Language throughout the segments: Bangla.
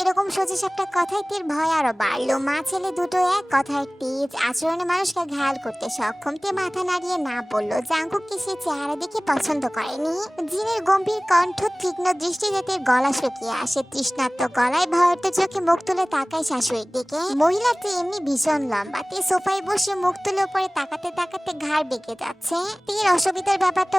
এরকম সোজা সাপটা কথায় তীর ভয় আরও বাড়লো। মা ছেলে দুটো এক কথায় টিচ আচরণে মানুষকে ঘায়াল করতে সক্ষম। তে মাথা নাড়িয়ে না বলল, জাঙ্কুককে সে চেহারা দেখে পছন্দ করেনি। জিনের গম্ভীর কণ্ঠ তীক্ষ্ণ দৃষ্টি যেতে গলা শুকিয়ে আসে। তৃষ্ণাত্ম গলায় ভয়ত চোখে মুখ তুলে তাকায় শাশুড়ির দিকে। মহিলাটি এমনি ভীষণ লম্বা। তে সোফায় বসে মুখ তুলে উপরে তাকাতে তাকাতে ঘাড় বেঁকে যাচ্ছে। তীর অসুবিধার ব্যাপারটা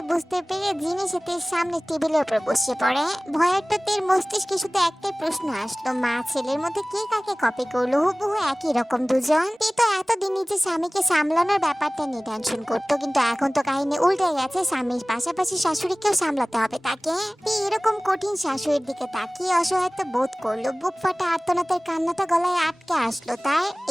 বুঝতে পেরে জিনি সে তীর সামনে টেবিলের উপর বসে পড়ে। ভয়ের তো তীর মস্তিষ্কে শুধু একটাই প্রশ্ন আসলো মা ছেলের মধ্যে কে কাকে কপি করল? হুবহু একই রকম দুজন। তে তো এতদিন নিজের স্বামীকে সামলানোর ব্যাপারটা নিয়ে টেনশন করতো, কিন্তু এখন তো কাহিনী উল্টে গেছে। স্বামীর পাশাপাশি শাশুড়িকেও সামলাতে হবে তাকে। তে এরকম কঠিন শাশুড়ির দিকে তাকিয়ে অসহায়ত্ব বোধ করল। বুক ফাটা আর্তনাদের কান্নাটা গলায় আটকে আসলো তাই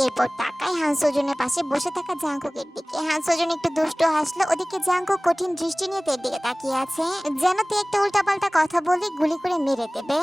এরপর তাকায় হাংসজনের পাশে বসে থাকা জাঙ্কুকের দিকে। হাংসজন একটু দুষ্ট হাসলো, ওদিকে জাঙ্কুক কঠিন দৃষ্টি নিয়ে তের দিকে তাকিয়ে আছে। যেন তে একটা উল্টাপাল্টা কথা বলি, গুলি করে মেরে দেবে।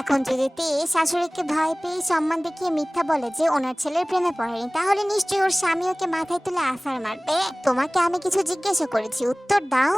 এখন যদি তে শাশুড়িকে ভয় পেয়ে সম্মান দেখিয়ে মিথ্যা বলে যে ওনার ছেলের প্রেমে পড়েনি, তাহলে নিশ্চয়ই ওর স্বামী ওকে মাথায় তুলে আসার মারবে। তোমাকে আমি কিছু জিজ্ঞাসা করেছি, উত্তর দাও।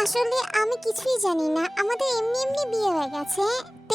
আসলে আমি কিছুই জানি না, আমাদের এমনি এমনি বিয়ে হয়ে গেছে।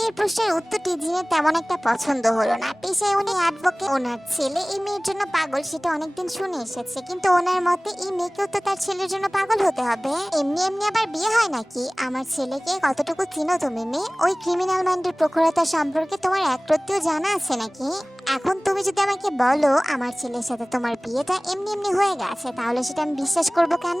তের প্রশ্নের উত্তরটি জিনের তেমন একটা পছন্দ হলো না। পেশায় উনি অ্যাডভোকেট ওনার ছেলে। এই মেয়ের জন্য পাগল, সেটা অনেকদিন শুনে এসেছে। কিন্তু ওনার মতে এই মেয়েকেও তো তার ছেলের জন্য পাগল হতে হবে। এমনি এমনি আবার বিয়ে হয় নাকি? আমার ছেলেকে কতটুকু চিনো তুমি মেয়ে? ওই ক্রিমিনাল মাইন্ডের প্রখরতা সম্পর্কে তোমার একরত্তিও জানা আছে নাকি? এখন তুমি যদি আমাকে বলো আমার ছেলের সাথে তোমার বিয়েটা এমনি এমনি হয়ে গেছে, তাহলে সেটা আমি বিশ্বাস করব কেন?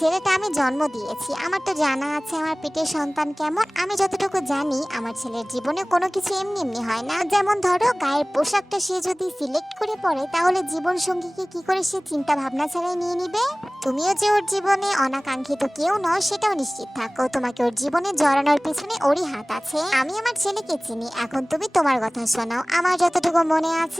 ছেলেটা আমি জন্ম দিয়েছি, আমার তো জানা আছে আমার পেটের সন্তান কেমন, আমি যতটুকু জানি আমার ছেলের জীবনে কোনো কিছু এমনি এমনি হয় না। যেমন ধরো, গায়ের পোশাকটা সে যদি সিলেক্ট করে পড়ে তাহলে জীবন সঙ্গীকে কি করে সে চিন্তা ভাবনা ছাড়াই নিয়ে নিবে? তুমিও যে ওর জীবনে অনাকাঙ্ক্ষিত কেউ নও, সেটাও নিশ্চিত থাকো, তোমাকে ওর জীবনে জড়ানোর পিছনে ওরই হাত আছে। আমি আমার ছেলেকে চিনি, এখন তুমি তোমার কথা শোনাও, আমার যতটুকু মনে আছে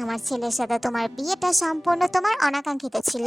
আমার ছেলের সাথে তোমার বিয়েটা সম্পূর্ণ তোমার অনাকাঙ্ক্ষিত ছিল।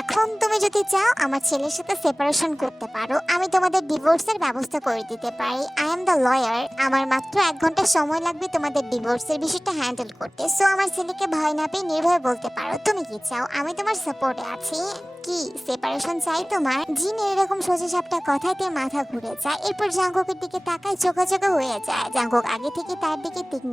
এখন তুমি যদি চাও আমার ছেলের সাথে সেপারেশন করতে পারো, আমি তোমাদের ডিভোর্সের ব্যবস্থা করে দিতে পারি। আই এম দ্য লয়ার আমার মাত্র এক ঘণ্টা সময় লাগবে তোমাদের ডিভোর্সের বিষয়টা হ্যান্ডেল করতে। সো আমার ছেলেকে ভয় না পেয়ে নির্ভয়ে বলতে পারো। তুমি কি চাও? আমি তোমার সাপোর্টে আছি। কি? সেপারেশন চাই তোমার? জিন এরকম সোজা সাপটা কথাতে মাথা ঘুরে যায়। এরপর জাঙ্গকের দিকে তাকায় চোখা চোখা হয়ে যায়। জাঙ্গক আগে থেকে তার দিকে তীক্ষ্ণ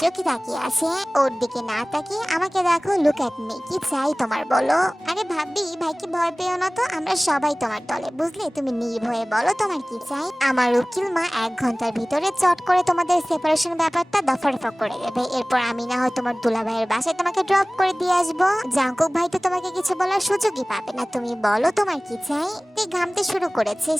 চোখে তাকিয়ে আছে। ওর দিকে না তাকিয়ে আমাকে দেখো লুক অ্যাট মি কি চাই তোমার বলো? আরে ভাবি, ভাইকে ভয় পেও না তো, আমরা সবাই তোমার দলে। বুঝলে? তুমি নির্ভয়ে বলো, তোমার কি চাই? আমার উকিল মা এক ঘণ্টার ভিতরে চট করে তোমাদের সেপারেশন ব্যাপারটা দফা রফা করে দেবে। এরপর আমি না হয় তোমার দুলাভাইয়ের বাসায় তোমাকে ড্রপ করে দিয়ে আসব। জাঙ্কুক ভাই তো তোমাকে কিছু বলার সুযোগই পাবে না। তুমি বলো তোমার কি চাই? সে ঘামতে শুরু করেছে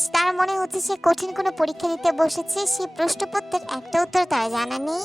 তার মনে হচ্ছে সে কঠিন কোনো পরীক্ষা দিতে বসেছে। সে প্রশ্নপত্রের একটা উত্তর তার জানা নেই।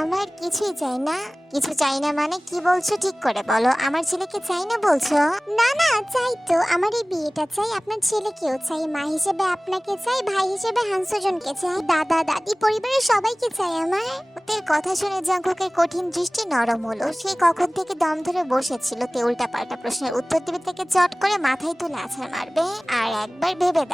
আমার কিছুই চাই না। কিছু চাই না মানে কি বলছো? ঠিক করে বলো। আমার ছেলেকে চাই না বলছো? না না, চাই তো। আমার এই বিয়েটা চাই। আপনার ছেলেকেও চাই। মা হিসেবে আপনাকে চাই। ভাই হিসেবে হাংসজনকে চাই। দাদা, দাদি, পরিবারের সবাইকে চাই আমার। ওদের কথা শুনে জাঙ্কুকের কঠিন দৃষ্টি নরম হলো। সে কখন থেকে দম ধরে বসেছিল, তে উল্টা পাল্টা প্রশ্নের উত্তর দিবে থেকে চট করে মাথায় তুলে আছাড় মারবে। আর একবার ভেবে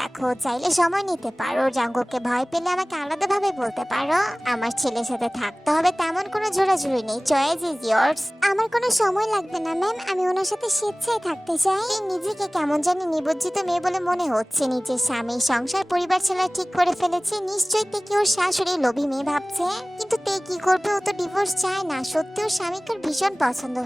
দেখো, চাইলে সময় নিতে পারো। জাঙ্কুককে ভয় পেলে আমাকে আলাদাভাবে বলতে পারো। আমার ছেলের সাথে থাকতে হবে, তেমন কোনো জোরাজুরি নেই। চয়েস ইজ ইয়ার্স আমার কোনো সময় লাগবে না ম্যাম আমি ওনার সাথে স্বেচ্ছায় থাকতে চাই। নিজেকে কেমন জানি নিবজ্জিত মেয়ে বলে মনে হচ্ছে। নিজের স্বামী, সংসার, পরিবার ছেলে ঠিক করে ফেলেছে। নিশ্চয়ই তে কি ওর শাশুড়ি লোভী মেয়ে ভাবছে? কিন্তু তে কি করবে? ও তো ডিভোর্স চায় না। সত্যি ওর স্বামীকে ভীষণ পছন্দ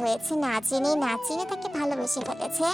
হয়েছে। না চিনে না চিনে তাকে ভালোবেসে ফেলেছে।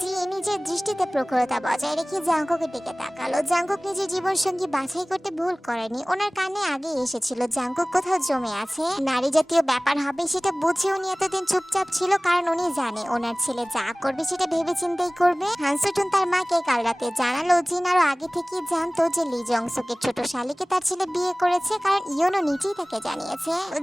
জি নিজের দৃষ্টিতে প্রখরতা বজায় রেখে জাঙ্কুকের দিকে তাকালো। জাঙ্কুক নিজের জীবন সঙ্গী বাছাই করতে ভুল করেনি। ওনার কানে আগে এসেছিল, জাঙ্কুক কোথাও জমে আছে? নারী জাতীয় ব্যাপার হবে সেটা বুঝে উনি এতদিন চুপচাপ ছিল, কারণ উনি জানে ওনার ছেলে যা করবে সেটা ভেবে চিন্তাই করবে। হানসুটুন তার মাকে কাল রাতে জানালো জিন আরও আগে থেকেই জানতো যে লি জংসুকের ছোট শালিকে তার ছেলে বিয়ে করেছে, কারণ ইয়নো নিজেই তাকে জানিয়েছে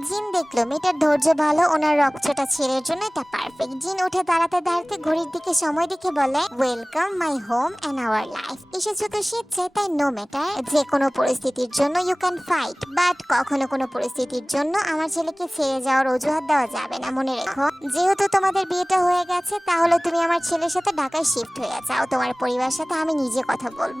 জিন দেখল, মেয়েটার ধৈর্য ভালো, ওনার রক্তটা ছেলের জন্য এটা পারফেক্ট জিন উঠে দাঁড়াতে দাঁড়াতে ঘড়ির দিকে সময় দেখে বলে welcome my home and our life এসেছ তো স্বেচ্ছায় তাই নো ম্যাটার যে কোনো পরিস্থিতির জন্য ইউ ক্যান ফাইট বাট কখনো কোনো পরিস্থিতির জন্য আমার ছেলেকে ছেড়ে যাওয়ার অজুহাত দেওয়া যাবে না, মনে রেখো। যেহেতু তোমাদের বিয়েটা হয়ে গেছে, তাহলে তুমি আমার ছেলের সাথে ঢাকায় শিফট হয়ে যাও। তোমার পরিবারের সাথে আমি নিজে কথা বলব।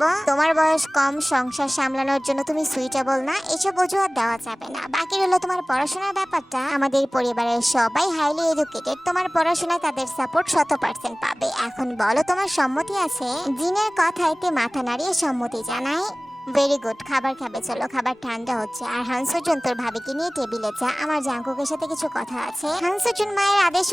তোমার বয়স কম, সংসার সামলানোর জন্য তুমি সুইটেবল না, এসব অজুহাত দেওয়া যাবে না। বাকি হলো তোমার পড়াশোনার ব্যাপারটা। আমাদের পরিবারের সবাই হাইলি এডুকেটেড তোমার পড়াশোনায় তাদের সাপোর্ট শত পার্সেন্ট পাবে। এখন বলো তোমার সম্মতি আছে? জিনের কথা একটি মাথা নাড়িয়ে সম্মতি জানায় ভেরি গুড খাবার খাবে, চলো। খাবার ঠান্ডা হচ্ছে। আর হানসুজন তোর ভাবিকে নিয়ে টেবিলে যা। আমার জাঙ্কুকের সাথে কিছু কথা আছে। হানসুজন মায়ের আদেশ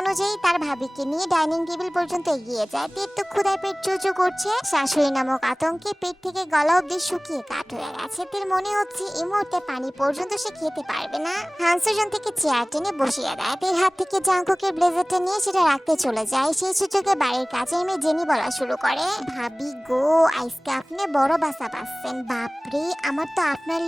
অনুযায়ী তার ভাবিকে নিয়ে ডাইনিং টেবিল পর্যন্ত এগিয়ে যায়। তের তো ক্ষুদায় পেট চুচু করছে। শাশুড়ি নামক আতঙ্কে পেট থেকে গলা অব্দি শুকিয়ে কাঠ হয়ে গেছে। তের মনে হচ্ছে এই মুহূর্তে পানি পর্যন্ত সে খেতে পারবে না। হানসুজন থেকে চেয়ার টেনে বসিয়ে দেয়। তের হাত থেকে জাঙ্কুকের ব্লেজারটা নিয়ে সেটা রাখতে চলে যায়। সেই সুযোগে বাড়ির কাছে মেয়ে জেনি বলা শুরু করে। ভাবি গো আইসকে আপনি বড় বাসা পাচ্ছেন। বাপরে, আমার তো আপনার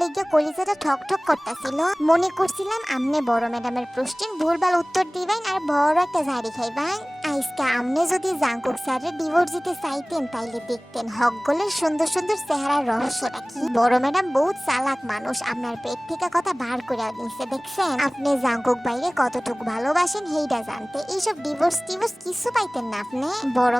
লেগে কলিজাটা ঠক ঠক করতেছিল। মনে করছিলাম আপনি বড় ম্যাডামের প্রশ্নের ভুলভাল উত্তর দিবেন আর বড় একটা ঝাড়ি খাইবেন। আজকে আপনি যদি জাঙ্কুক স্যারের ডিভোর্স দিতে চাইতেন, তাইলে দেখতেন হকগলের সুন্দর সুন্দর চেহারার রহস্যটা কি। বড় ম্যাডাম বহুত চালাক মানুষ, আপনার পেট থেকে কথা বার করে নিচ্ছে দেখছেন? আপনি জাঙ্কুক বাইরে কতটুকু ভালোবাসেন হেইটা জানতে। এইসব ডিভোর্স টিভোর্স কিছু পাইতেন না আপনি। বড়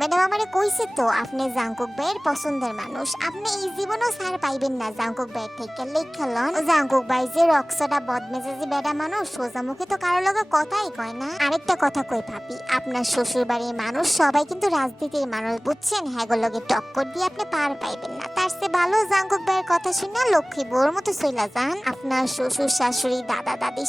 ম্যাডাম আমারে কইছে তো, আপনি জাঙ্কুক ভাইয়ের পছন্দের মানুষ। আপনি এই জীবনেও সার পাইবেন না জাঙ্কুক ভাইয়ের থেকে লেখা লন। জাঙ্কুক ভাই যে রক্সটা বদমেজাজি বেড়া মানুষ, সোজা মুখে তো কারোর লগে কথাই কয় না। আরেকটা কথা কই ভাবি, আপনার শ্বশুর বাড়ির মানুষ, সবাই কিন্তু রাজনীতির মানুষ, বুঝছেন? হ্যাগোর টক্কর দিয়ে আপনি পার পাইবেন না। তার চেয়ে ভালো জাঙ্কুক ভাইয়ের কথা শুনে লক্ষ্মী বউর মতো চইলা যান। আপনার শ্বশুর, শাশুড়ি, দাদা, দাদি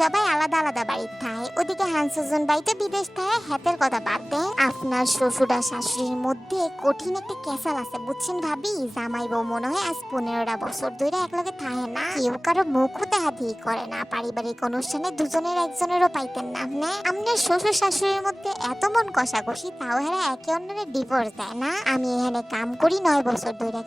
সবাই আলাদা আলাদা বাড়ির থাকে ওদিকে হানসুজন বাই তো বিদেশ থাকে হাতের কথা বাদ দেন। আপনার শ্বশুর আর শাশুড়ির মধ্যে কঠিন একটা ক্যাসাল আছে, বুঝছেন ভাবি? জামাই বউ মনে হয় আজ পনেরোটা বছর ধরে একলগে থাকে না। কেউ কারও মুখও দেখাতি করে না। পারিবারিক অনুষ্ঠানে দুজনের একজনেরও পাইতেন না। আপনি? আপনার শ্বশুর, শাশুড়ির মধ্যে এত মন কষাকষি তাও হেরা একে অন্যের ডিভোর্স দেয় না। আমি এখানে কাম করি নয় বছর ধরে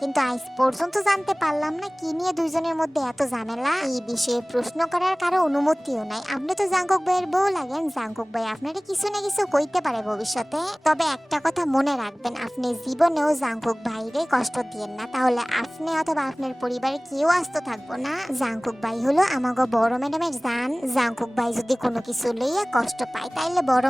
কিন্তু আজ পর্যন্ত জানতে পারলাম না কি নিয়ে দুইজনের মধ্যে এত ঝামেলা। এই বিষয়ে প্রশ্ন করার কারও অনুমতিও নাই। আপনি তো জাঙ্কুক ভাইয়ের বউ লাগেন। জাঙ্কুক ভাই আপনারা কিছু না কিছু কইতে পারে ভবিষ্যতে। তবে একটা কথা মনে রাখবেন, আপনি জীবনেও জাঙ্কুক ভাইরে কষ্ট দিয়েন না। তাহলে আপনি অথবা আপনার পরিবারে কেউ আস্ত থাকব না। জাঙ্কুক ভাই হলো আমাগো বড় ম্যাডামের জান। জাঙ্কুক ভাই যদি কোনো কিছু লইয়া কষ্ট পায়, তাইলে বড়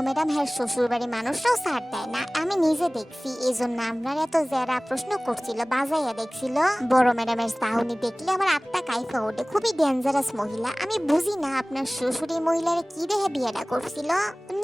ম্যাডাম হ্যাঁ শ্বশুর বাড়ির মানুষরাও ছাড় দেয় না। আমি নিজে দেখছি এই জন্য আপনার এত যারা প্রশ্ন করছিল, বাজাইয়া দেখছিল। বড় ম্যাডামের চাহনি দেখলে আমার আত্মা কাইফা ওঠে। খুবই ডেঞ্জারাস মহিলা। আমি বুঝি না আপনার শ্বশুরি মহিলারা কি দেহে বিয়েটা করছিল।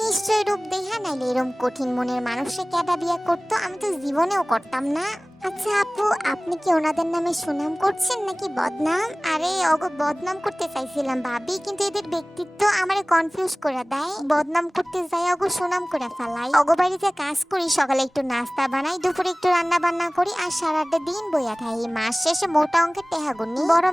নিশ্চয় রূপ দেহা নাইলে এরম কঠিন মনের মানুষে কেডা বিয়ে করতো, আমি তো জীবনেও করতাম না। আচ্ছা আপু, আপনি কি ওনাদের নামে সুনাম করছেন নাকি বদনাম? আরে অগ বদনাম করতে চাইছিলাম ভাবি, কিন্তু এদের ব্যক্তিত্ব আমারে কনফিউজ করে দেয়। বদনাম করতে যাই অগ সুনাম করে ফেলাই। অগ বাড়িতে কাজ করি, সকালে একটু নাস্তা বানাই, দুপুরে একটু রান্না বান্না করি, আর সারাটা দিন বইয়া থাকি। মাস শেষে মোটা অঙ্কের টেহা বড়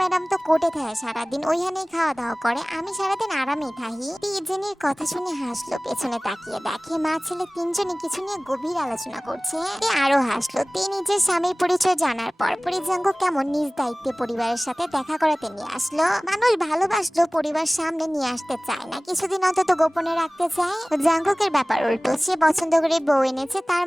ম্যাডাম তো কোটে থাকে সারাদিন, ওইখানেই খাওয়া দাওয়া করে। আমি সারাদিন আরামেই থাকি। তিনজনের কথা শুনে হাসলো, পেছনে তাকিয়ে দেখে মা ছেলে তিনজনই কিছু নিয়ে গভীর আলোচনা করছে। আরও হাসলো তে নিজের স্বামীর পরিচয় জানার পর পরিজাঙ্গ কেমন নিজ দায়িত্বে পরিবারের সাথে দেখা করাতে নিয়ে আসলো? মানুষ ভালোবাসলো পরিবার সামনে নিয়ে আসতে চায় না। কিছুদিন অন্তত গোপনে রাখতে চায়। জাঙ্গুকের ব্যাপার উল্টো। সে পছন্দ করে বউ এনেছে, তার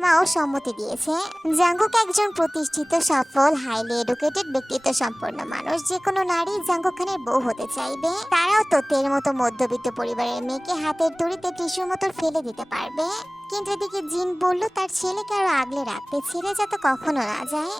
মাও সম্মতি দিয়েছে। জাঙ্গুক একজন প্রতিষ্ঠিত, সফল হাইলি এডুকেটেড ব্যক্তিত্ব সম্পন্ন মানুষ। যে কোনো নারী জাঙ্গুক খানের বউ হতে চাইবে। তারাও তো তের মতো মধ্যবিত্ত পরিবারের মেয়েকে হাতের তড়িতে টিস্যুর মতো ফেলে দিতে পারবে। কিন্তু এদিকে জিন বলল, তার ছেলেকে আরও আগলে রাখতে ছেড়ে যাতে কখনো না যায়।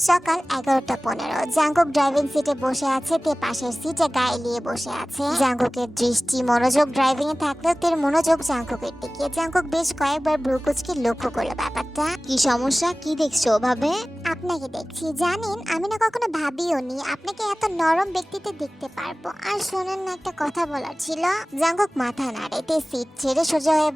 সকাল এগারোটা পনেরো। জাঙ্গুক ড্রাইভিং সিটে বসে আছে, তে পাশের সিটে গায়ে নিয়ে বসে আছে। জাঙ্গুকের দৃষ্টি মনোযোগ ড্রাইভিং এ থাকলেও তের মনোযোগ জাঙ্গুকের দিকে। জাঙ্গুক বেশ কয়েকবার ব্রুকুচকে লক্ষ্য করল ব্যাপারটা। কি সমস্যা? কি দেখছ ভাবে আপনাকে দেখছি। জানেন, আমি না কখনো ভাবিও নি আপনাকে এত নরম ব্যক্তিতে দেখতে পারব। আর শোনেন না, একটা কথা বলার ছিল। জাঙ্গুক মাথা নাড়ে তে সিট ছেড়ে সোজা হয়ে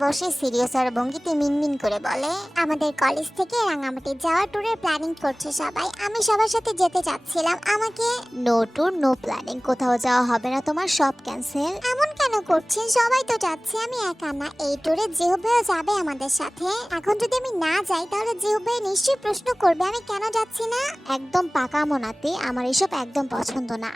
বসে সিরিয়াস আর ভঙ্গিতে মিনমিন করে বলে, আমাদের কলেজ থেকে রাঙামাটি যাওয়ার ট্যুরের প্ল্যানিং করছে সবাই। আমি সবার সাথে যেতে চাচ্ছিলাম। আমাকে নো ট্যুর নো প্ল্যানিং কোথাও যাওয়া হবে না তোমার, সব ক্যান্সেল এমন কেন করছেন? সবাই তো যাচ্ছে, আমি একা না। এই ট্যুরে জিহুবেও যাবে আমাদের সাথে। এখন যদি আমি না যাই, তাহলে জিহুবে নিশ্চয়ই প্রশ্ন করবে, আমি কেন যাচ্ছি না? একদম পাকা মনাতে, আমার এসব একদম পছন্দ না।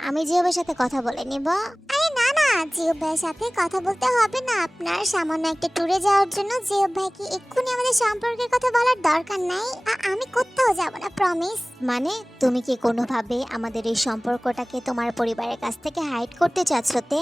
আমি জিওবের সাথে কথা বলে নিব। আরে না না জিহুব ভাইয়ের সাথে কথা বলতে হবে না আপনার। সামান্য একটা ট্যুরে যাওয়ার জন্য জিহুব ভাইকে এক্ষুনি আমাদের সম্পর্কের কথা বলার দরকার নাই। আমি কোথাও যাব না প্রমিস মানে তুমি কি কোনোভাবে আমাদের এই সম্পর্কটাকে তোমার পরিবারের কাছ থেকে হাইড করতে চাচ্ছ তে?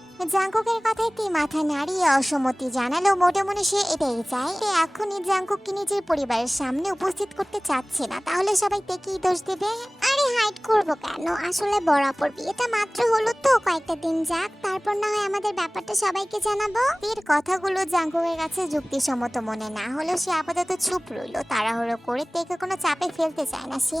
জাঙ্কুকের কথায় তে মাথা নাড়িয়ে অসম্মতি জানালো মোটে মনে সে এটাই চায়। তে এখনই জাঙ্কুককে নিজের পরিবারের সামনে উপস্থিত করতে চাচ্ছে না। তাহলে সবাই তেকেই দোষ দেবে। আরে হাইড করব কেন? আসলে বরাবর বিয়েটা মাত্র হলো তো কয়েকটা দিন যাক। তারপর না হয় আমাদের ব্যাপারটা সবাইকে জানাব। এর কথাগুলো জাঙ্কুকের কাছে যুক্তিসম্মত মনে না হলেও সে আপাতত চুপ রইল। তাড়াহুড়ো করে তেকে কোনো চাপে ফেলতে চায় না সে।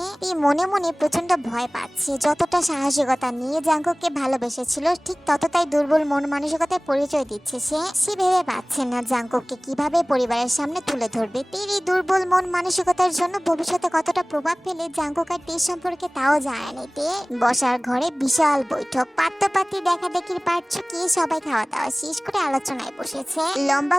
তে মনে মনে প্রচণ্ড ভয় পাচ্ছে। যতটা সাহসিকতা নিয়ে জাঙ্কুককে ভালোবেসেছিল, ঠিক ততটাই দুর্বল মন মানসিকতায় পরিচয় দিচ্ছে সে সে ভেবে পাচ্ছে না জাঙ্কুককে কীভাবে পরিবারের সামনে তুলে ধরবে। তের এই দুর্বল মন মানসিকতার জন্য ভবিষ্যতে কতটা প্রভাব ফেলে জাঙ্কুক আর তে সম্পর্কে তাও জানে তে বসার ঘরে বিশাল বৈঠক, পাত্রপাত্রী দেখা দেখির পাট চুকিয়ে সবাই খাওয়া দাওয়া শেষ করে আলোচনায় বসেছে। লম্বা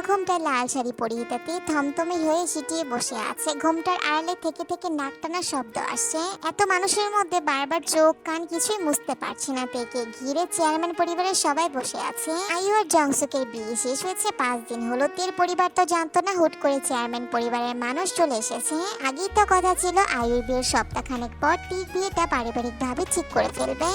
ঘুমটা লাল শাড়ি পরিহিতাতে থমথমে হয়ে সিটিয়ে বসে আছে। ঘুমটার আড়ালে থেকে থেকে নাক টানা শব্দ আসছে। এত মানুষের মধ্যে বারবার চোখ কান কিছুই মুছতে পারছে না। তেকে ঘিরে চেয়ারম্যান পরিবারের সবাই বসে আছে। আয়ু আর জংসুকের বিয়ে শেষ হয়েছে, পাঁচ দিন হলো তের পরিবার তো জানতো না, হুট করে চেয়ারম্যান পরিবারের মানুষ চলে এসেছে। আগেই তো কথা ছিল আয়ুর বিয়ের সপ্তাহখানেক পর টিক বিয়েটা পারিবারিক ভাবে ঠিক করে ফেলবে।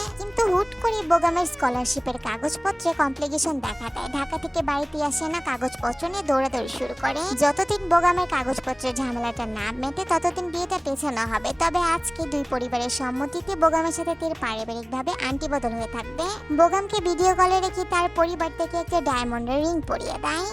কিন্তু হুট করে বোগামের স্কলারশিপের কাগজপত্রে কমপ্লিকেশন দেখা দেয়। ঢাকা থেকে বাড়িতে আসে না, কাগজপত্র নিয়ে দৌড়াদৌড়ি শুরু করে। যতদিন বোগামের কাগজপত্রের ঝামেলাটা না মেটে, ততদিন বিয়েটা পেছানো হবে। তবে আজকে দুই পরিবারের সম্মতিতে বোগামের সাথে তের পারিবারিক ভাবে আন্টি বদল হয়ে থাকবে। বোগামকে ভিডিও কলে রেখে তার পরিবার থেকে একটা ডায়মন্ডের রিং পরিয়ে দেয়।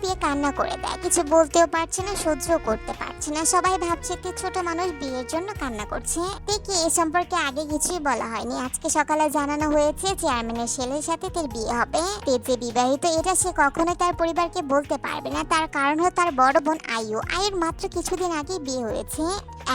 পিয়ে কান্না করে দেয়। কিছু বলতেও পারছে না, সহ্যও করতে পারছে না। সবাই ভাবছে তে ছোট মানুষ বিয়ের জন্য কান্না করছে। তেকে এ সম্পর্কে আগে কিছুই বলা হয়নি। আজকে সকালে জানানো হয়েছে চেয়ারম্যানের ছেলের সাথে তার বিয়ে হবে। তে যে বিবাহিত, এটা সে কখনোই তার পরিবারকে বলতে পারবে না। তার কারণ হলো তার বড় বোন আয়ু আয়ুর মাত্র কিছুদিন আগে বিয়ে হয়েছে।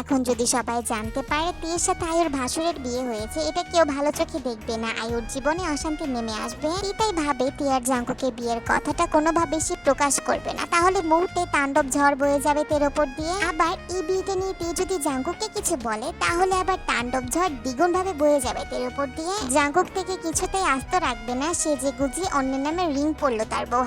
এখন যদি সবাই জানতে পারে তের সাথে আয়ুর ভাসুরের বিয়ে হয়েছে, এটা কেউ ভালো চোখে দেখবে না। আয়ুর জীবনে অশান্তি নেমে আসবে। এটাই ভাবে তিয়ার জাঙ্কুকে বিয়ের কথাটা কোনোভাবে সে প্রকাশ করবে না। তাহলে মুহূর্তে তাণ্ডব ঝড় বয়ে যাবে তের ওপর দিয়ে। আবার এই বিয়েটা নিয়ে তে যদি জাঙ্কুককে কিছু বলে, তাহলে আবার তাণ্ডব ঝড় দ্বিগুণ ভাবে বয়ে যাবে তের ওপর দিয়ে। জাঙ্কুক থেকে কিছুতেই আস্ত রাখবে না। সে যে গুজি অন্যের নামে রিং পড়ল তার বউ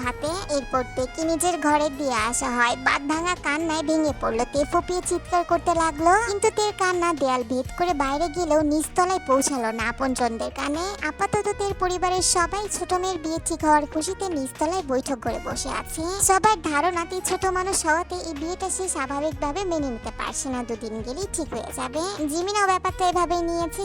হাতে। এরপর তেকে নিজের ঘরে দিয়ে আসা হয়। বাদ ভাঙা কান্নায় ভেঙে পড়ল। তে ফুপিয়ে চিৎকার করতে লাগল। কিন্তু তের কান্না দেয়াল ভেদ করে বাইরে গেলেও নিচতলায় পৌঁছালো না আপনজনদের কানে। আপাতত তের পরিবারের সবাই ছোট মেয়ের বিয়ে ঠিক হওয়ার খুশিতে নিচতলায় বৈঠক করে বসে আছে। সবার ধারণা তে ছোট মানুষ হওয়াতে এই বিয়েটা সে স্বাভাবিকভাবে মেনে নিতে পারছে না। দুদিন গেলেই ঠিক হয়ে যাবে। জিমিনাও ব্যাপারটা এভাবেই নিয়েছে।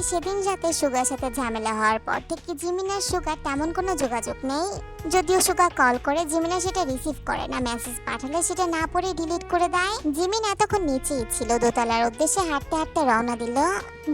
সেদিন রাতে সুগার সাথে ঝামেলা হওয়ার পর থেকে জিমিনার সুগার তেমন কোনো যোগাযোগ নেই। যদিও সুগা কল করে জিমিনা সেটা রিসিভ করে না মেসেজ পাঠালে সেটা না পড়ে ডিলিট করে দেয়। জিমিন এতক্ষণ নিচেই ছিল, দোতলার উদ্দেশ্যে হাঁটতে হাঁটতে রওনা দিল।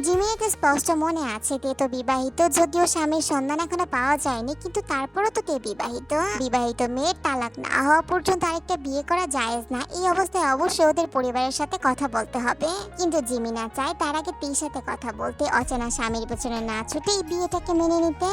জিমিনাকে স্পষ্ট মনে আছে, তে তো বিবাহিত, যদিও স্বামীর সন্ধান এখনও পাওয়া যায়নি, কিন্তু তারপরও তো তে বিবাহিত। বিবাহিত মেয়ের তালাক না হওয়া পর্যন্ত আরেকটা বিয়ে করা জায়েজ না, এই অবস্থায় অবশ্যই ওদের পরিবারের সাথে কথা বলতে হবে। কিন্তু জিমিনা চায় তার আগে তির সাথে কথা বলতে, অচেনা স্বামীর পেছনে না ছুটে এই বিয়েটাকে মেনে নিতে।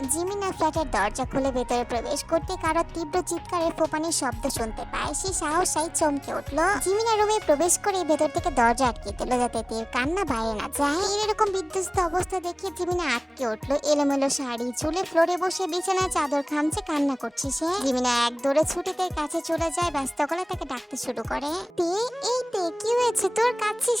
জিমিনা ফ্ল্যাটের দরজা খুলে ভেতরে প্রবেশ করতে কারও তীব্র চিৎকারে ফোপানির শব্দ শুনতে পায়। সে সাহসাই চমকে উঠল। জিমিনা রুমে প্রবেশ করে ভেতর থেকে দরজা আটকে দিল যাতে তীর কান্না বাইরে না যায়। এরকম বিধ্বস্ত অবস্থা দেখে জিমিনা আটকে উঠল। এলোমেলো শাড়ি, চুলে ফ্লোরে বসে বিছানায় চাদর খামছে কান্না করছে সে। জিমিনা এক দৌড়ে ছুটে তার কাছে চলে যায়, ব্যস্ত গলা তাকে ডাকতে শুরু করে। তে, এই তে, কি হয়েছে? তোর কাঁদছিস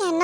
কেন?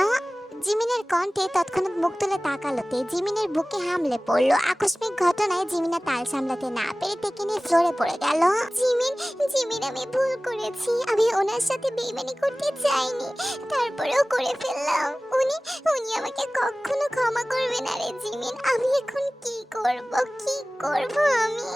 জিমিনের কণ্ঠে তৎক্ষণাৎ মুখ তুলে তাকালোতে জিমিনের বুকে হামলে পড়ল। আকস্মিক ঘটনায় জিমিনা তাল সামলাতে না পেরে টেকে নিয়ে ফ্লোরে পড়ে গেল। জিমিন জিমিন, আমি ভুল করেছি। আমি ওনার সাথে বেইমানি করতে চাইনি তারপরেও করে ফেললাম। উনি উনি আমাকে কখনো ক্ষমা করবে না রে জিমিন। আমি এখন কি করব? কি করব আমি?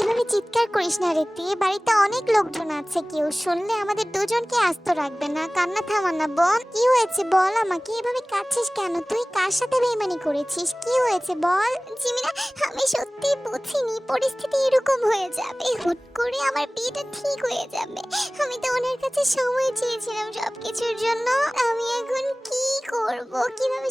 এভাবে চিৎকার করিস না রে তে। বাড়িতে অনেক লোকজন আছে। কেউ শুনলে আমাদের দুজনকে আস্ত রাখবে না। কান্না থামা না, বোন। কি হয়েছে? বল আমাকে। এভাবে কাঁদছিস কেন? তুই কার সাথে বেইমানি করেছিস? কি হয়েছে বল? জিমিনা, আমি সত্যি বুঝিনি পরিস্থিতি এরকম হয়ে যাবে। হুট করে আমার বিয়েটা ঠিক হয়ে যাবে। আমি তো ওনার কাছে সময় চেয়েছিলাম সবকিছুর জন্য। আমি এখন কি করব? কীভাবে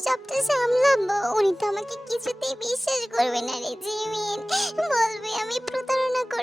সবটা সামলাবো? উনি তো আমাকে কিছুতেই বিশ্বাস করবে না রে জিমিন। বলবে আমি প্রতারণা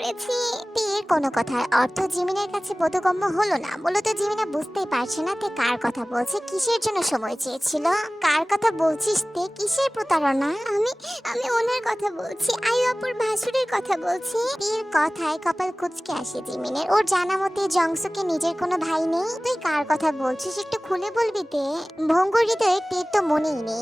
করেছি বিয়ের কোনো কথার অর্থ জিমিনের কাছে বোধগম্য হলো না। মূলত জিমিনা বুঝতেই পারছে না তে কার কথা বলছে, কিসের জন্য সময় চেয়েছিল। কার কথা বলছিস তে? কিসের প্রতারণা? আমি আমি ওনার কথা বলছি আয়ু আপুর ভাসুরের কথা বলছি। বিয়ের কথায় কপাল কুচকে আসে জিমিনের। ওর জানা মতে জংসুকে নিজের কোনো ভাই নেই। তুই কার কথা বলছিস একটু খুলে বলবি তে? ভঙ্গুর হৃদয়ে টের তো মনেই নেই।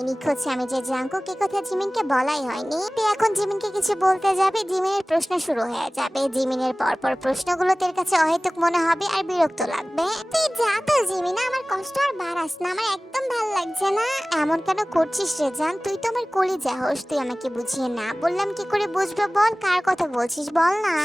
নিখোঁজ আমি যে জাঙ্কুক কথা জিমিনকে বলাই হয়নি। তে এখন জিমিনকে কিছু বলতে যাবে, জিমিনের প্রশ্ন শুরু হয়ে যাবে। জিমিনের পরপর প্রশ্নগুলো তোর কাছে অহেতুক মনে হবে আর বিরক্ত লাগবে। তুই যা তো, জিমিন, আমার কষ্ট আর বাড়াস না, আমার একদম ভালো লাগছে না। এমন কেন করছিস রে জান? তুই তো আমার কলিজা হোস, তুই আমাকে বুঝিয়ে না বললাম কি করে বুঝব বল? কার কথা বলছিস বল না।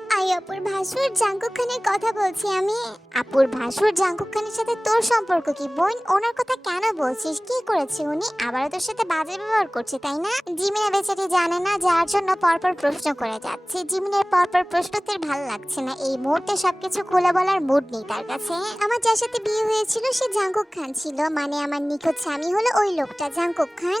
আই অপুর ভাসুর জাঙ্কুক কথা বলছি আমি। আপুর ভাসুর জাঙ্কুক সাথে তোর সম্পর্ক কি? বোন, ওনার কথা কেন বলছিস? কি করেছে উনি? আবারও তোর সাথে বাজে ব্যবহার করছে, তাই না? জিমিনা বেচারি জানে না, যার জন্য পরপর প্রশ্ন করে যাচ্ছে। জিমিনের পরপর প্রশ্ন তোর ভালো লাগছে না। এই মুহূর্তে সবকিছু খুলে বলার মুড নেই তার কাছে। আমার যার সাথে বিয়ে হয়েছিল, সে জাঙ্কুক খান ছিল। মানে আমার নিখোঁজ স্বামী হলো ওই লোকটা, জাঙ্কুক খান।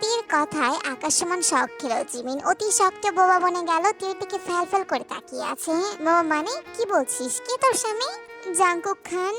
তীর কথায় আকাশ সমান শখ খেলো জিমিন। অতি শক্ত বোবা বনে গেল, তীরটিকে ফ্যাল ফ্যাল করে তাকিয়ে আছে। মো মানে কি বলছিস? কে তোর স্বামী? খান।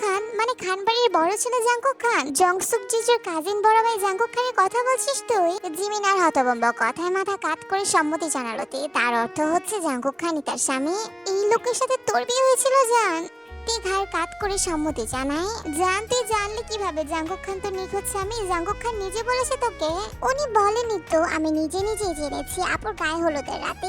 খান? মানে খানবাড়ির বড় ছেলে জাঙ্কুক খান? জংসুক জিজুর কাজিন বড় ভাই খানের কথা বলছিস তুই? জিমিন আর হতবম্ব কথায় মাথা কাট করে সম্মতি জানালো তে। তার অর্থ হচ্ছে জাঙ্কুক খানই তার স্বামী। এই লোকের সাথে তোর বিয়ে হয়েছিল জান? তে ঘাড় কাত করে সম্মতি জানাই। জানতে জানলে কীভাবে? জাঙ্কুক খান তো নিখোঁজ স্বামী। জাঙ্কুক খান নিজে বলেছে তোকে। উনি বলেনি তো, আমি নিজে নিজে জেনেছি আপুর গায়ে হলুদের রাতে।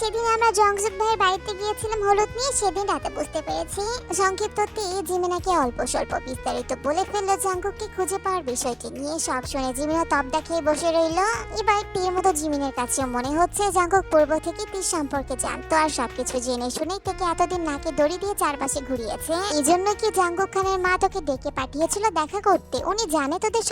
সেদিন আমরা জংসুক ভাইয়ের বাড়িতে গিয়েছিলাম হলুদ নিয়ে, সেদিন রাতে বুঝতে পেরেছি। সংক্ষিপ্ততে জিমিনাকে অল্প স্বল্প বিস্তারিত বলে ফেলল জাঙ্কুককে খুঁজে পাওয়ার বিষয়টি নিয়ে। সব শুনে জিমিনা তবদা খেয়ে বসে রইল। এবার তীর মতো জিমিনের কাছে মনে হচ্ছে জাঙ্কুক পূর্ব থেকে তীর সম্পর্কে জানতো আর সবকিছু জেনে শুনেই থেকে এতদিন নাকে দড়ি দিয়ে চারপাশে ঘুরিয়েছে। এই জন্য কি জাঙ্কুক খানের মা তোকে ডেকে পাঠিয়েছিল দেখা করতে? উনি জানে তোদের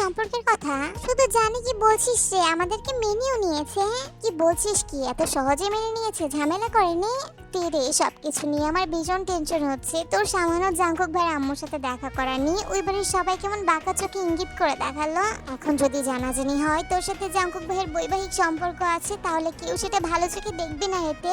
সম্পর্কের কথা। শুধু জানি কি বলছিস রে, আমাদেরকে মেনেও নিয়েছে। কি বলছিস কি, এত সহজে মেনে নিয়েছে? ঝামেলা করেনি? তীরে সবকিছু নিয়ে আমার ভীষণ টেনশন হচ্ছে। তোর সামান্য জাঙ্কুক আম্মুর সাথে দেখা করা নিয়ে ওই বাড়ির সবাই কেমন বাঁকা চোখে ইঙ্গিত করে দেখাল। এখন যদি জানাজানি হয়, তোর সাথে জাঙ্কুক ভাইয়ের বৈবাহিক সম্পর্ক আছে, তাহলে কেউ সেটা ভালো চোখে দেখবে না এতে।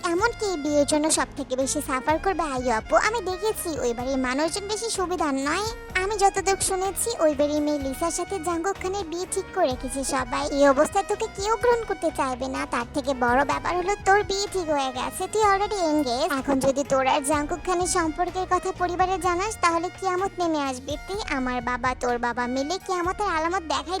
এমনকি বিয়ের জন্য সব থেকে বেশি সাফার করবে আইয়ো আপু। আমি দেখেছি ওই বাড়ির মানুষজন বেশি সুবিধার নয়। আমি যতদূর শুনেছি ওই বাড়ির মেয়ে লিসার সাথে জাঙ্কুক খানের বিয়ে ঠিক করে রেখেছে সবাই। এই অবস্থায় তোকে কেউ গ্রহণ করতে চাইবে না। তার থেকে বড় ব্যাপার হলো তোর বিয়ে ঠিক হয়ে গেছে, তুই অলরেডি এঙ্গেজ এখন যদি তোর আর জাঙ্কুক খানের সম্পর্কের কথা পরিবারে জানাস, তাহলে কিয়ামত নেমে আসবে। তুই আমার বাবা, তোর বাবা মিলে কিয়ামতের আলামত দেখাই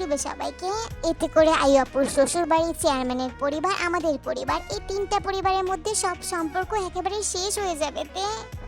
দিবে সবাইকে। এতে করে আইয়াপুর শ্বশুর বাড়ির চেয়ারম্যানের পরিবার, আমাদের পরিবার, এই তিনটা পরিবারের মধ্যে সব সম্পর্ক একেবারে শেষ হয়ে যাবে, তে।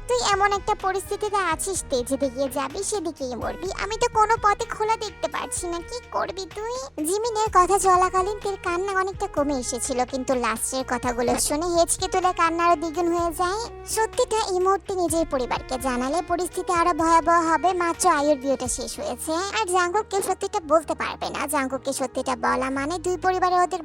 তুই এমন একটা পরিস্থিতিতে আছিস তে যেদিকে যাবি, সেদিকেই মরবি। আমি তো কোনো পথে খোলা দেখতে পারছি না। কি করবি তুই? জিমিনের কথা চলাকালীন তোর কান্না অনেকটা কমে এসেছিল, কিন্তু লাস্টের কথাগুলো শুনে হেঁচকে তুলে কান্না আরও দ্বিগুণ হয়ে যায়। সত্যিটা এই মুহূর্তে নিজের পরিবারকে জানালে পরিস্থিতি আরও ভয়াবহ হবে, মাত্র আয়ুর বিয়েটা শেষ হয়েছে। আর জাঙ্কুককে সত্যিটা বলতে পারবে না। জাঙ্কুককে সত্যিটা বলা মানে দুই পরিবারে ওদের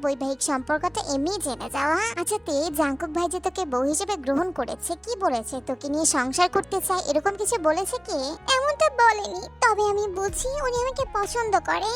বৈবাহিক সম্পর্কটা এমনি জেনে যাওয়া। আচ্ছা তে, জাঙ্কুক ভাই যে তোকে বউ হিসেবে গ্রহণ করেছে, কি বলেছে? তোকে নিয়ে সংসার করতে চায় এরকম কিছু বলেছে কি? এমনটা বলেনি। তবে আমি বুঝি উনি আমাকে পছন্দ করে।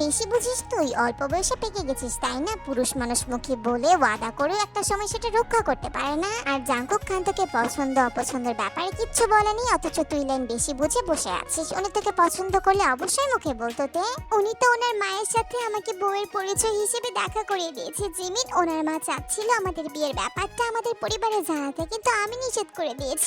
বেশি বুঝিস তুই। অল্প বয়সে পেকে গেছিস, তাই না? পুরুষ মানুষ মুখে বলে ওয়াদা করে একটা সময় সেটা রক্ষা করতে পারে না। আর জাঙ্কুক খান তোকে পছন্দ অপছন্দের ব্যাপারে কিচ্ছু বলেনি, অথচ তুই লাইন বেশি বুঝে বসে আছিস। উনি তোকে পছন্দ করলে অবশ্যই মুখে বলতো তে। উনি তো ওনার মায়ের সাথে আমাকে বউয়ের পরিচয় হিসেবে দেখা করিয়ে দিয়েছে। জিমিন ওনার মা চাচ্ছিল আমাদের বিয়ের ব্যাপারটা আমাদের পরিবারে জানাতে, কিন্তু আমি নিষেধ করে দিয়েছি।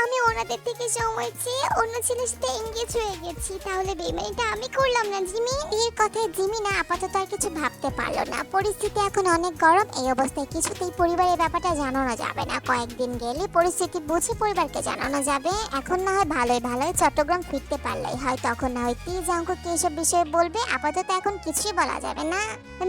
আমি ওনাদের থেকে সময় চেয়ে অন্য ছেলের সাথে এঙ্গেজ হয়ে গেছি। তাহলে বেমানিটা আমি করলাম না, জিমি? এর কথায় জিমি না, আপাতত আর কিছু ভাবতে পারল না। পরিস্থিতি এখন অনেক গরম, এই অবস্থায় কিছুতেই পরিবারের ব্যাপারটা জানানো যাবে না। কয়েকদিন গেলে পরিস্থিতি বুঝে পরিবারকে জানানো যাবে। এখন না হয় ভালোই ভালোই চট্টগ্রাম ফিরতে পারলেই হয়, তখন না হয় তি জাঙ্কুকে এসব বিষয়ে বলবে? আপাতত এখন কিছুই বলা যাবে না।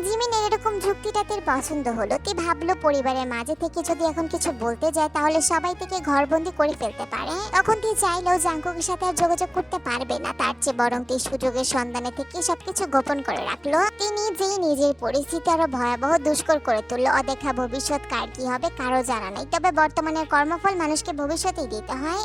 জিমিনের এরকম যুক্তিটা তোর পছন্দ হলো। তুই ভাবলো পরিবারের মাঝে থেকে যদি এখন কিছু বলতে যায়, তাহলে সবাই থেকে ঘরবন্দি করে ফেলতে পারে। তখন তুই চাইলেও জাঙ্কুকের সাথে আর যোগাযোগ করতে পারবে না। তার চেয়ে বরং তুই সুযোগের সন্ধানে থেকে সবকিছু গোপন করে রাখল। তিনি নিজেই নিজের পরিস্থিতি আরও ভয়াবহ দুষ্কর করে তুললো। অদেখা ভবিষ্যৎ কার কি হবে, কারও জানা নেই। তবে বর্তমানের কর্মফল মানুষকে ভবিষ্যতেই দিতে হয়।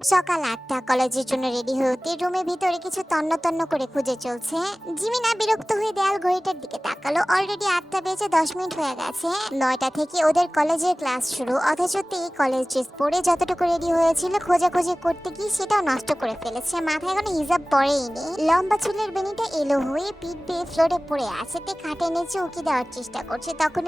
সকাল আটটা, কলেজের জন্য রেডি হতে রুমের ভিতরে কিছু তন্ন তন্ন করে খুঁজে চলছে। জিমিনা বিরক্ত হয়ে দেয়াল ঘড়িটার দিকে তাকালো। অলরেডি আটটা বেজে দশ মিনিট হয়ে গেছে। নয়টা থেকে ওদের কলেজের ক্লাস শুরু। অথচ তে কলেজ ড্রেস পরে যতটুকু রেডি হয়েছিল খোঁজাখুঁজি করতে গিয়ে সেটাও নষ্ট করে ফেলেছে। মাথায় কোনো হিজাব পরেইনি লম্বা চুলের বেনিটা এলো হয়ে পিঠ বেয়ে ফ্লোরে পড়ে আছে। তে খাটে নিচে উকি দেওয়ার চেষ্টা করছে। তখন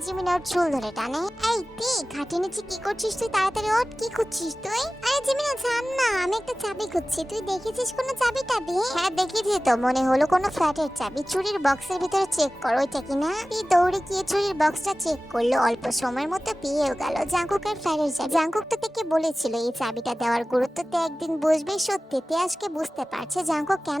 জিমিনা ওর চুল ধরে টানে। এই, তে খাটে নিচে কি করছিস তুই? তাড়াতাড়ি ওঠ। কি করছিস তুই? আরে জিমিনা ছাড় না, আমি একটা চাবি খুঁজছি। তুই দেখেছিস কোনো চাবি টাবি হ্যাঁ দেখেছি তো। মনে হলো কোনো ফ্ল্যাটের চাবি। চুরির বক্সের ভিতরে চেক কর, ওইটা কিনা তুই দৌড়ে গিয়ে চুরির বক্সটা চেক করল। অল্প সময়ের মধ্যে পেয়েও গেল। জাঙ্কুকের ফ্ল্যাটের চাবি। জাঙ্কুক তো থেকে বলেছিল, এই চাবিটা দেওয়ার গুরুত্ব তো একদিন বুঝবে। সত্যি, তে আজকে বুঝতে পারছে জাঙ্কুক কেন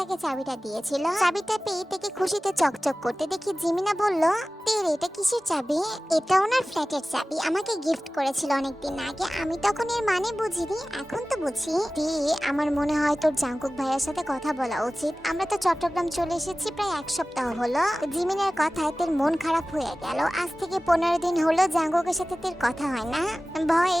তাকে চাবিটা দিয়েছিল। চাবিটা পেয়ে থেকে খুশিতে চকচক করতে দেখি জিমিনা বলল তের এটা কিসের চাবি? এটা ওনার ফ্ল্যাটের চাবি। আমাকে গিফট করেছিল অনেকদিন আগে। আমি তখন এর মানে বুঝিনি, এখন তো বুঝি। তে আমার মনে হয় তোর জাঙ্কুক ভাইয়ের সাথে কথা বলা উচিত। আমরা তো চট্টগ্রাম চলে এসেছি, প্রায় এক সপ্তাহ হলো। জিমিনের কথায় তোর মন খারাপ হয়ে গেল। আজ থেকে পনেরো দিন হলো জাঙ্কুকের সাথে তোর কথা হয় না। ভয়ে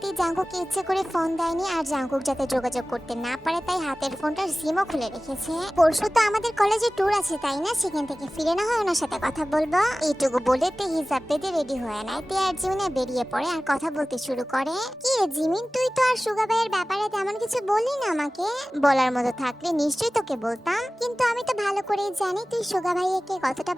তুই জাঙ্কুককে ইচ্ছে করে ফোন দেয়নি আর জাঙ্কুক যাতে যোগাযোগ করতে না পারে, তাই হাতের ফোনটার সিমও খুলে রেখেছে। পরশু তো আমাদের কলেজে ট্যুর আছে, তাই না? সেখান থেকে ফিরে না হয় ওনার সাথে কথা বলব। এইটুকু বলে তে হিসাব পেতে রেডি হয়ে নেয়। তে আর জিমিনে বেরিয়ে পড়ে আর কথা বলতে শুরু করে। কি জিমিন, তুই তো আর সুগা ভাইয়ের ব্যাপারে তেমন কিছু বললি না আমাকে। বলার মতো থাকলে নিশ্চয়ই তোকে বলতাম। কিন্তু আমি তো ভালো করেই জানি তুই সুগা ভাইয়াকে কতটা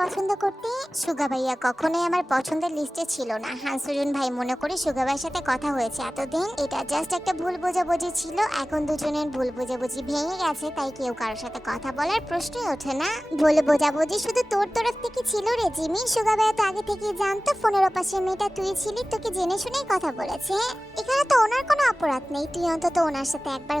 পছন্দ করতে। সুগা ভাইয়া কখনোই আমার পছন্দের লিস্টে ছিল না। হাসুরুন ভাই, মনে করে সুগা ভাইয়ের সাথে কথা হয়েছে এতদিন। এটা জাস্ট একটা ভুল বোঝাবুঝি ছিল। এখন দুজনের ভুল বোঝাবুঝি ভেঙে গেছে, তাই কেউ কারোর সাথে কথা বলার প্রশ্নই ওঠে না। ভুল বোঝাবুঝি শুধু তোর তরফ থেকে ছিল রে জিমি। সুগা ভাইয়া তো আগে থেকে জানতো, ফোনের ওপাশে মেয়েটা তুই ছিলি, তোকে জেনে শুনেই কথা বলেছে। এখানে তো ওনার কোনো অপরাধ নেই। তুই অন্তত ওনার সাথে একবার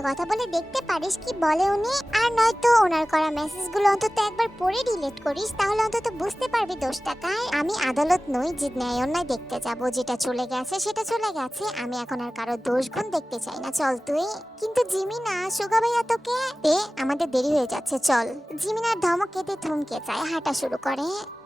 কথা বলে দেখতে পারিস কি বলে উনি। আর নয়তো ওনার করা মেসেজগুলো অন্তত একবার পড়ে ডিলিট করিস, তাহলে অন্তত বুঝতে পারবি দোষটা কার। আমি আদালত নই যে ন্যায় অন্যায় দেখতে যাব। যেটা চলে গেছে, সেটা চলে গেছে। আমি এখন আর কারও দোষ গুণ দেখতে চাই না। চল তুই। কিন্তু জিমিনা, সুগা ভাইয়া তোকে? আমাদের দেরি হয়ে যাচ্ছে, চল। জিমিনার ধমক খেতে থমকে যায়। হাঁটা শুরু করে।